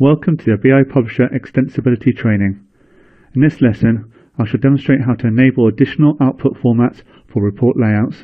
Welcome to the BI Publisher Extensibility Training. In this lesson, I shall demonstrate how to enable additional output formats for report layouts.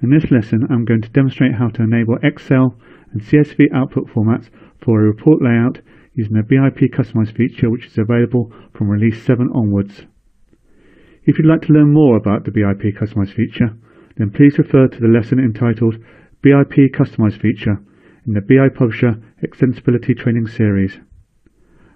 In this lesson, I'm going to demonstrate how to enable Excel and CSV output formats for a report layout using the BIP Customize feature which is available from Release 7 onwards. If you'd like to learn more about the BIP Customize feature, then please refer to the lesson entitled BIP Customize feature in the BI Publisher Extensibility Training Series.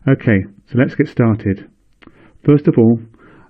Okay, so let's get started. First of all,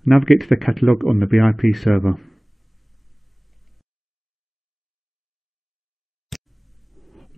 navigate to the catalogue on the BIP server.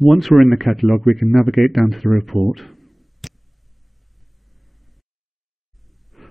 Once we're in the catalogue, we can navigate down to the report.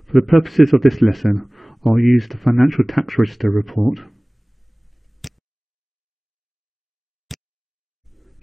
For the purposes of this lesson, I'll use the Financial Tax Register report.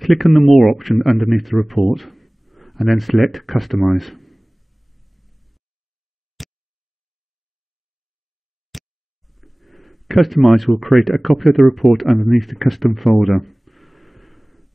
Click on the More option underneath the report and then select Customize. Customize will create a copy of the report underneath the custom folder.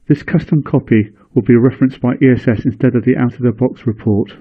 This custom copy will be referenced by ESS instead of the out-of-the-box report.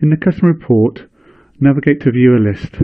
In the custom report, navigate to View a List.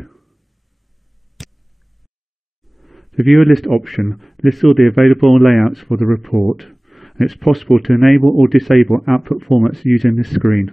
The View a List option lists all the available layouts for the report, and it's possible to enable or disable output formats using this screen.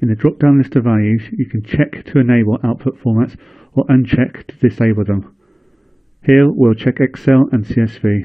In the drop-down list of values, you can check to enable output formats or uncheck to disable them. Here we'll check Excel and CSV.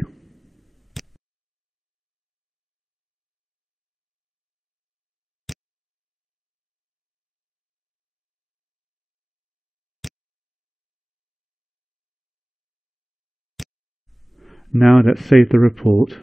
Now let's save the report.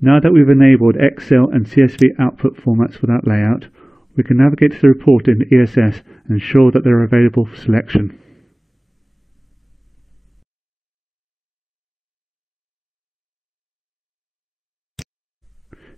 Now that we've enabled Excel and CSV output formats for that layout, we can navigate to the report in ESS and ensure that they're available for selection.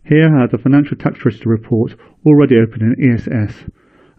Here have the Financial Tax Register report already open in ESS.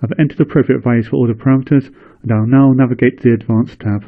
I've entered appropriate values for all the parameters and I'll now navigate to the Advanced tab.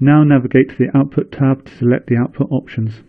Now navigate to the Output tab to select the output options.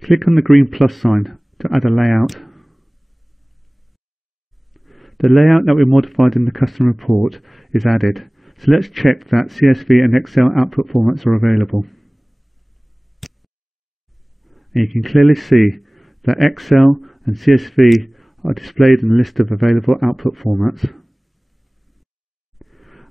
Click on the green plus sign to add a layout. The layout that we modified in the custom report is added, so let's check that CSV and Excel output formats are available and you can clearly see that Excel and CSV are displayed in the list of available output formats.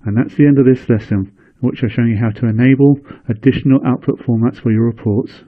And that's the end of this lesson, in which I've shown you how to enable additional output formats for your reports.